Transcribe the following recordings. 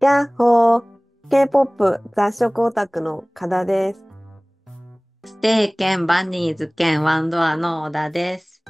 やっほー K-POP 雑食オタクのカダです。ステー兼バニーズ兼ワンドアの小田です。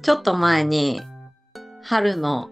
ちょっと前に春の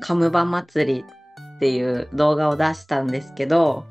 カムバ祭りっていう動画を出したんですけど、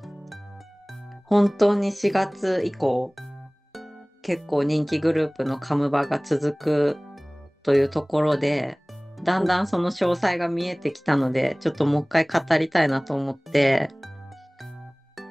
本当に4月以降、結構人気グループのカムバが続くというところで、だんだんその詳細が見えてきたので、ちょっともう一回語りたいなと思って、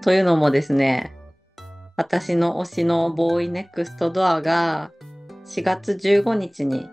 というのもですね、私の推しのボーイネクストドアが4月15日に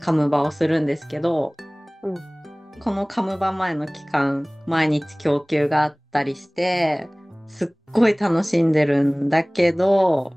カムバをするんですけど、うんこのカムバ前の期間毎日供給があったりしてすっごい楽しんでるんだけど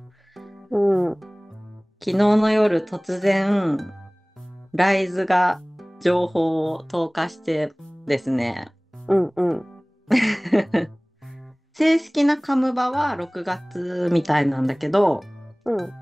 うん。昨日の夜突然ライズが情報を投下してですねうんうん。正式なカムバは6月みたいなんだけどうん。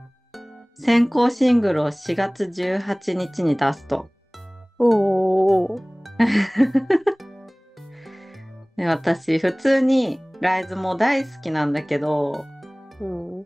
先行シングルを4月18日に出すと。おー。で私普通にライズも大好きなんだけどうん。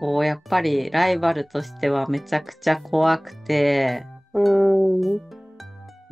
こうやっぱりライバルとしてはめちゃくちゃ怖くてうん。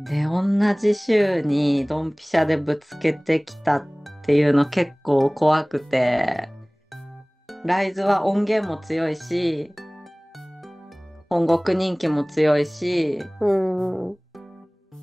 で同じ週にドンピシャでぶつけてきたっていうの結構怖くてライズは音源も強いし本国人気も強いしうん。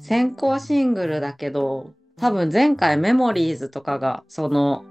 先行シングルだけど多分前回メモリーズとかがその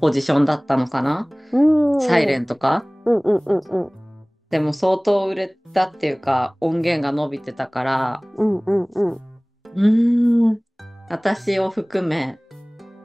ポジションだったのかな、うん。サイレンとか？うんうんうんうん。でも相当売れたっていうか音源が伸びてたからうんうんうん。うーん私を含め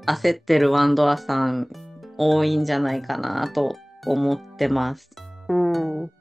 焦ってるワンドアさん多いんじゃないかなと思ってます。うん。う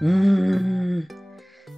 ーん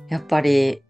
やっぱり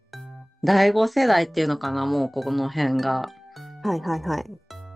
第5世代っていうのかなもうこの辺が。はいはいはい。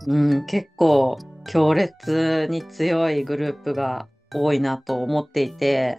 うん、結構強烈に強いグループが多いなと思っていて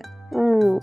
うん。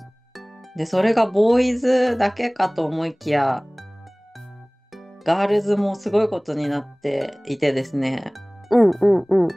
でそれがボーイズだけかと思いきやガールズもすごいことになっていてですねうんうんうん。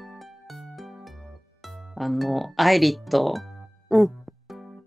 あのアイリットうん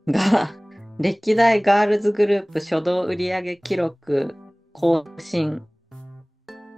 が歴代ガールズグループ初動売上記録更新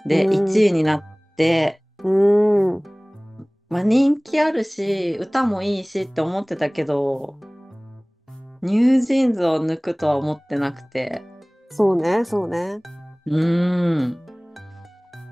でうん1位になって。うん。まあ、人気あるし歌もいいしって思ってたけどニュージーンズを抜くとは思ってなくて。そうね、そうね。うーん。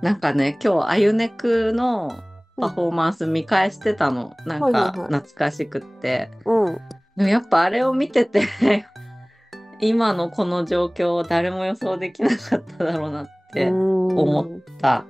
なんかね今日あゆねくのパフォーマンス見返してたの、なんはいはいはい。か懐かしくって、うん。でもやっぱあれを見てて 今のこの状況を誰も予想できなかっただろうなって思思った、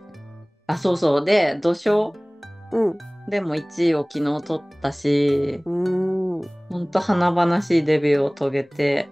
あそうそう。で土賞うん。でも1位を昨日取ったし。うん。ほんと華々しいデビューを遂げて、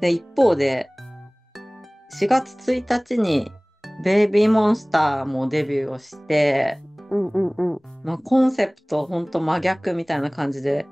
で、一方で、4月1日に、ベイビーモンスターもデビューをして、うんうんうん。まあ、コンセプトほんと真逆みたいな感じで、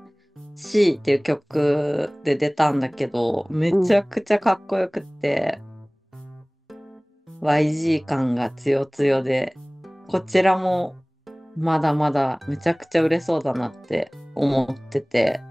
C っていう曲で出たんだけど、めちゃくちゃかっこよくって、YG 感が強強で、こちらもまだまだめちゃくちゃ売れそうだなって思ってて、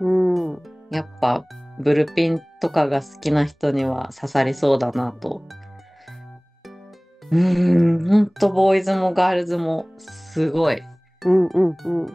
うん。やっぱブルピンとかが好きな人には刺さりそうだなと。うーん、ほんとボーイズもガールズもすごい。うんうんうん。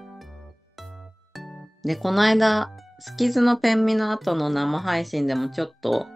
で、この間、スキズのペンミの後の生配信でもちょっと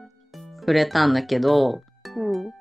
触れたんだけど、うん。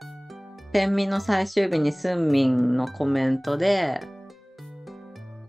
ペンミの最終日にスンミンのコメントで、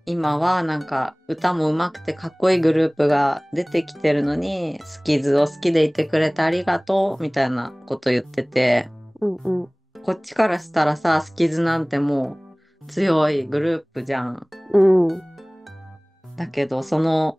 今はなんか歌も上手くてかっこいいグループが出てきてるのに、スキズを好きでいてくれてありがとうみたいなこと言ってて、うんうん。こっちからしたらさ、スキズなんてもう強いグループじゃん。うん。だけどその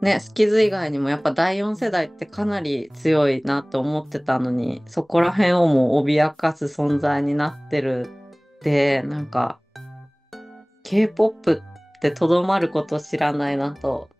ねスキズ以外にもやっぱ第4世代ってかなり強いなと思ってたのにそこら辺をもう脅かす存在になってるってなんか K-POP ってとどまること知らないなと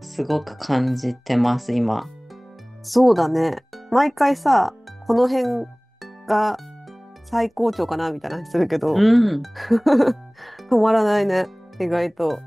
すごく感じてます今。そうだね。毎回さ、この辺が最高潮かなみたいな話するけど、うん。止まらないね意外と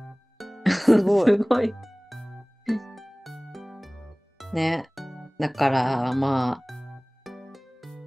すごい すごい。ね。だからまあ、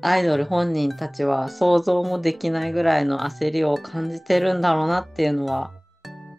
アイドル本人たちは想像もできないぐらいの焦りを感じてるんだろうなっていうのは、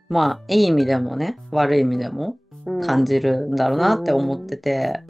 まあ、いい意味でもね、悪い意味でも感じるんだろうなって思ってて。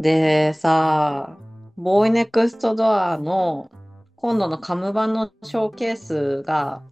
でさ、ボーイネクストドアの今度のカムバのショーケースが、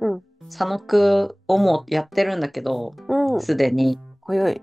うん佐野くをもうやってるんだけど、うん、うん、すでに。早い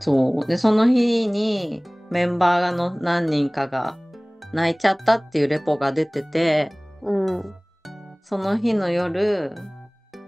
そう。で、その日にメンバーの何人かが泣いちゃったっていうレポが出てて、うんその日の夜、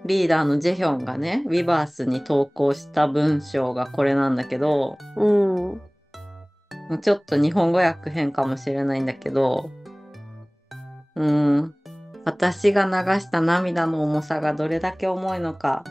リーダーのジェヒョンがね、ウィバースに投稿した文章がこれなんだけど、うんちょっと日本語訳変かもしれないんだけど、うん、私が流した涙の重さがどれだけ重いのか、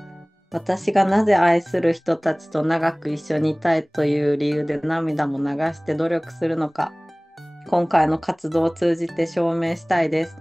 私がなぜ愛する人たちと長く一緒にいたいという理由で涙も流して努力するのか、今回の活動を通じて証明したいです。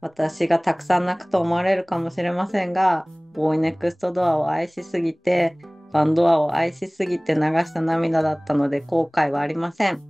私がたくさん泣くと思われるかもしれませんが、ボーイネクストドアを愛しすぎて、バンドアを愛しすぎて流した涙だったので後悔はありません。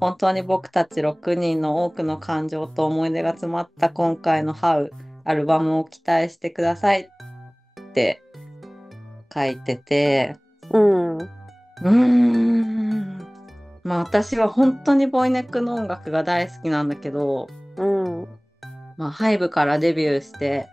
本当に僕たち6人の多くの感情と思い出が詰まった今回の How アルバムを期待してくださいって書いてて、うんうーん。まあ私は本当にボイネックの音楽が大好きなんだけど、うん。まあ、ハイブからデビューして、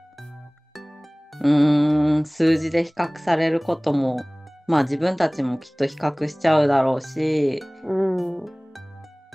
うーん、数字で比較されることも、まあ自分たちもきっと比較しちゃうだろうし、うん。う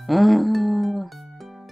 ーん、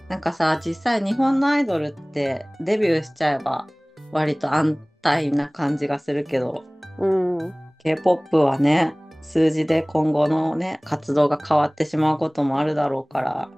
なんかさ、実際日本のアイドルってデビューしちゃえば割と安泰な感じがするけど、うん。K-POP はね、数字で今後のね、活動が変わってしまうこともあるだろうから、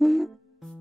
うん。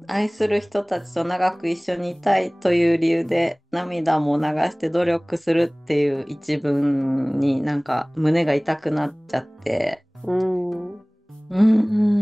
愛する人たちと長く一緒にいたいという理由で涙も流して努力するっていう一文になんか胸が痛くなっちゃって、うん。うん。う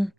ん。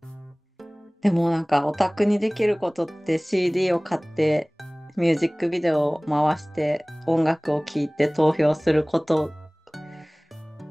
でもなんかオタクにできることって CD を買ってミュージックビデオを回して音楽を聴いて投票すること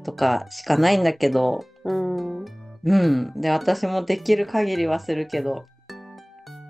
とかしかないんだけど、うんうん。で、私もできる限りはするけど、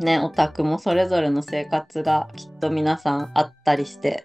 ね、オタクもそれぞれの生活がきっと皆さんあったりして、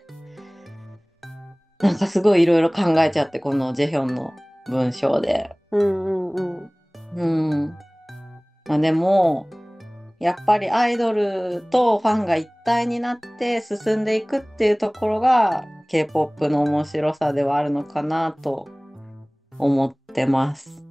なんかすごいいろいろ考えちゃって、このジェヒョンの文章で。うんうんうん。まあでも、やっぱりアイドルとファンが一体になって進んでいくっていうところが K-POP の面白さではあるのかなと思ってます。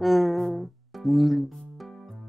うんうん。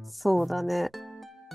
そうだね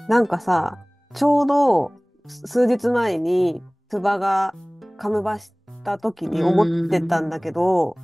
なんかさちょうどす数日前にツバがカムバした時に思ってたんだけど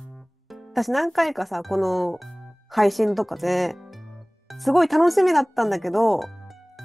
私何回かさこの配信とかですごい楽しみだったんだけど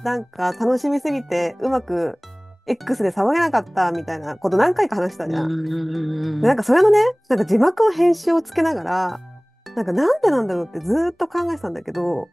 なんか楽しみすぎてうまく X で騒げなかったみたいなこと何回か話したじゃん。でなんかそれのねなんか字幕の編集をつけながらなんかなんでなんだろうってずーっと考えてたんだけど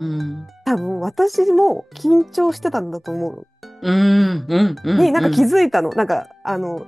うん。多分私も緊張してたんだと思ううん。うん。うん。のになんか気づいたの、なんかあの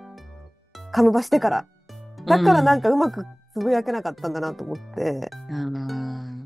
カムバしてからだからなんかうまくつぶやけなかったんだなと思って、うん。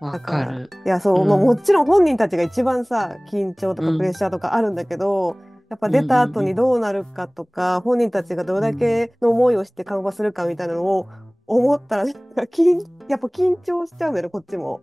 わだかる。いやそう、うんまあもちろん本人たちが一番さ緊張とかうんプレッシャーとかあるんだけど、やっぱ出た後にどうなるかとか、本人たちがどれだけの思いをしてカムバするかみたいなのを思ったらなんか緊やっぱ緊張しちゃうんだよねこっちも。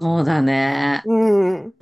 そうだね。うん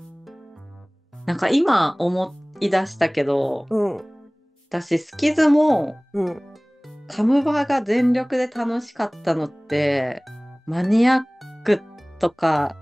なんか今思い出したけど、うん私スキズもうんカムバが全力で楽しかったのって、マニアックとか、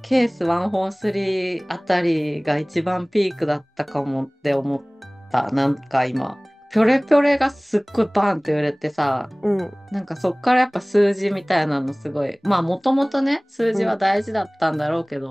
ケース143あたりが一番ピークだったかもって思った。なんか今。ピョレピョレがすっごいバンって売れてさ、うん。なんかそっからやっぱ数字みたいなのすごい、まあもともとね、数字は大事だったんだろうけど、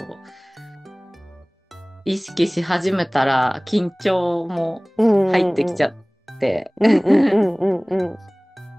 意識し始めたら緊張もうん入ってきちゃって、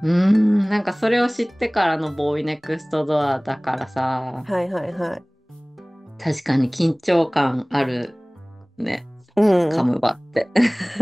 うん、なんかそれを知ってからのボーイネクストドアだからさ、はいはいはい。確かに緊張感あるね、うん。カムバって。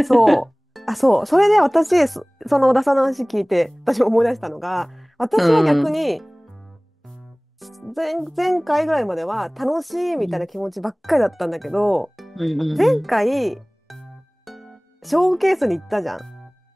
そう。あ、そう。それで私、そその小田さんの話聞いて、私思い出したのが、私は逆に、前、前回ぐらいまでは楽しいみたいな気持ちばっかりだったんだけど、前回、ショーケースに行ったじゃん。あ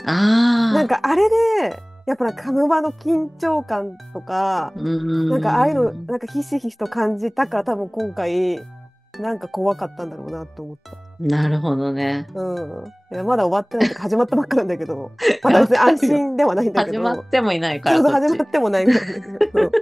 あ。なんかあれで、やっぱカムバの緊張感とか、ななんかああいうの、なんかひしひしと感じたから多分今回、なんか怖かったんだろうなと思った。なるほどね。うん。いや、まだ終わってない始まったばっかなんだけど、まだ別に安心ではないんだけ始ど。まってもいないから。ちょうどこっち始まってもないぐらいだけど。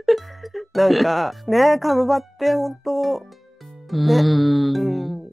なんか、ね、カムバって本当、ううーん。ん。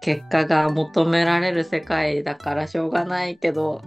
結果が求められる世界だからしょうがないけど、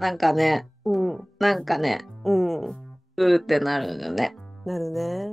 なんかね、うん。なんかね、うん。うーってなるよね。なるね。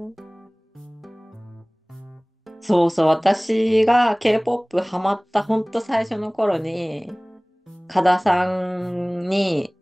そうそう、私が K-POP ハマったほんと最初の頃に、加田さんに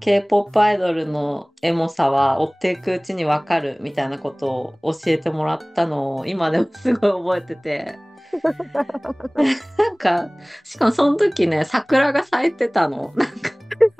K-POP アイドルのエモさは追っていくうちにわかるみたいなことを教えてもらったのを今でもすごい覚えてて。なんか、しかもその時ね、桜が咲いてたの。なんか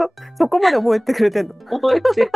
そこまで覚えてくれてんの？覚えてる。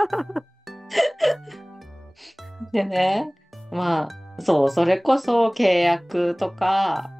でね、まあ、そう、それこそ契約とか、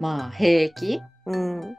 まあ、兵役？うん。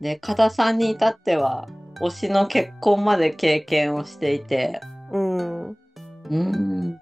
で、加田さんに至っては、推しの結婚まで経験をしていて、うん。うん。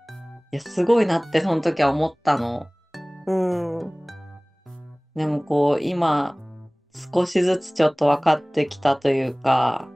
いや、すごいなって、その時は思ったの。うん。でもこう、今、少しずつちょっと分かってきたというか、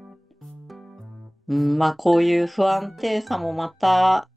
うん、まあこういう不安定さもまた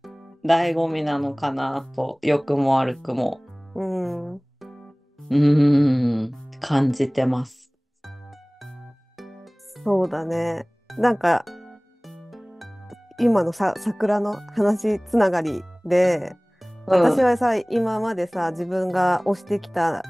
醍醐味なのかなと、良くも悪くも、うん。うーん、感じてます。そうだね。なんか、今のさ、桜の話つながりで、私はさ、今までさ、自分が推してきた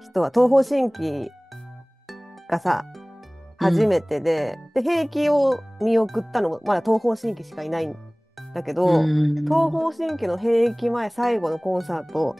人は、東方神起がさ、初めてで、で、兵役を見送ったのも、まだ東方神起しかいないんだけど、うん、東方神起の兵役前最後のコンサート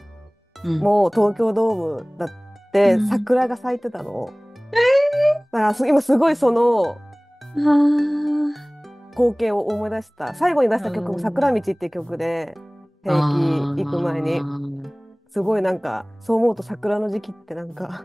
うん、もう東京ドームだってうん。桜が咲いてたの。だからす今すごいその光景を思い出した。最後に出した曲うん。も桜道っていう曲で兵役行く前に。すごいなんかそう思うと桜の時期ってなんか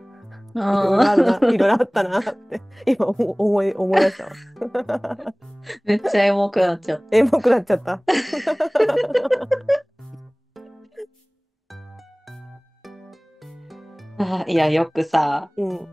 いろいろああるな、いろいろあったなって 今思思い思い出した めっちゃエモくなっちゃった。エモくなっちゃった。あいや、よくさ、うん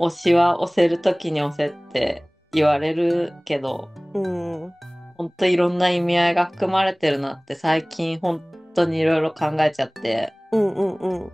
推しは押せるときに押せって言われるけど、うんほんといろんな意味合いが含まれてるなって最近本当にいろいろ考えちゃって。うんうんうん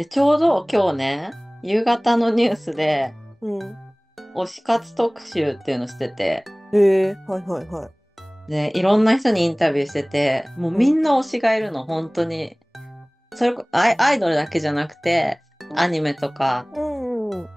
で、ちょうど今日ね、夕方のニュースでうん。推し活特集っていうのしてて、へえはいはいはい。で、いろんな人にインタビューしてて、もうみんな推しがいるの、本当に。それこアイアイドルだけじゃなくて、アニメとか、うんうん。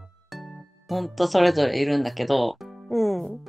ほんとそれぞれいるんだけど、うん。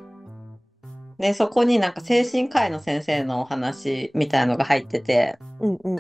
で、そこになんか精神科医の先生のお話みたいのが入ってて、うんうん。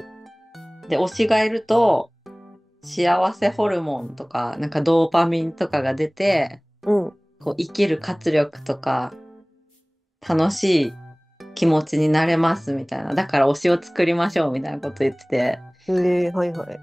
で、推しがいると、幸せホルモンとか、なんかドーパミンとかが出て、うんこう生きる活力とか、楽しい気持ちになれますみたいな。だから推しを作りましょうみたいなこと言ってて。へえはいはい。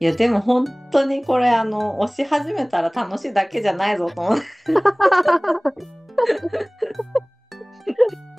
いや、でも本当にこれあの、推し始めたら楽しいだけじゃないぞと思って。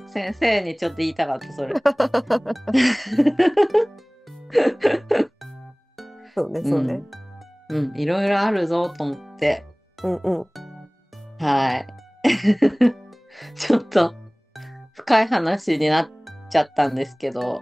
先生にちょっと言いたかった、それ。そうねそうね。うん。うん、いろいろあるぞと思って。うんうんはい。ちょっと深い話になっちゃったんですけど、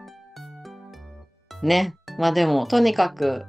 ね。まあでも、とにかく、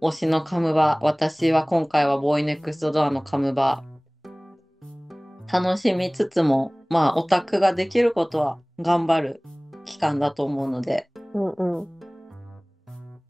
推しのカムバ、私は今回はボーイネクストドアのカムバ、楽しみつつも、まあオタクができることは頑張る期間だと思うので、うんうん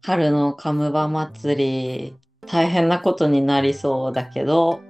春のカムバ祭り、大変なことになりそうだけど、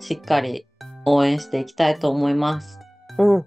しっかり応援していきたいと思います。うん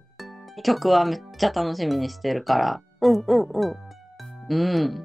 曲はめっちゃ楽しみにしてるから。うんうんうんうん。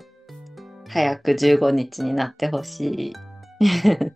早く15日になってほし 緊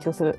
張する。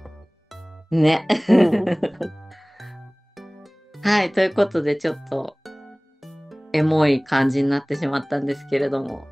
い。ね。うん はい、ということでちょっとエモい感じになってしまったんですけれども、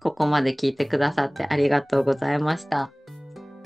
ここまで聞いてくださってありがとうございました。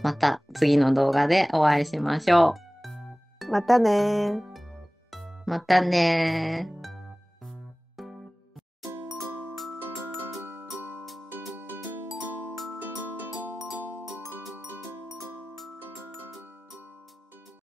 また次の動画でお会いしましょまたね。またねー。